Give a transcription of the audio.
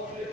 Okay.